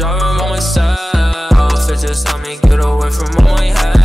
driving by myself. It just helped me get away from all my head.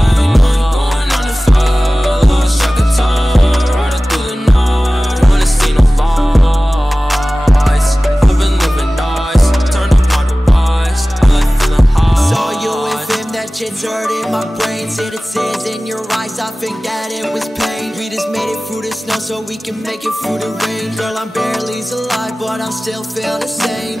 It's hurting my brain. See the tears in your eyes, I think that it was pain. We just made it through the snow so we can make it through the rain. Girl, I'm barely alive, but I still feel the same.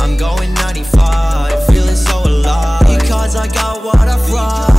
I'm going 95, feeling so alive. Because I got what I brought.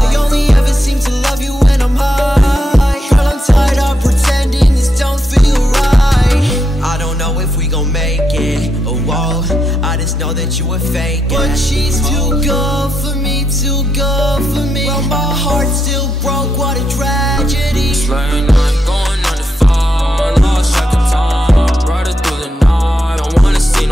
I only ever seem to love you when I'm high. Girl, I'm tired of pretending this don't feel right. I don't know if we gon' make it. Oh, whoa. I just know that you were fake. But she's too good for me,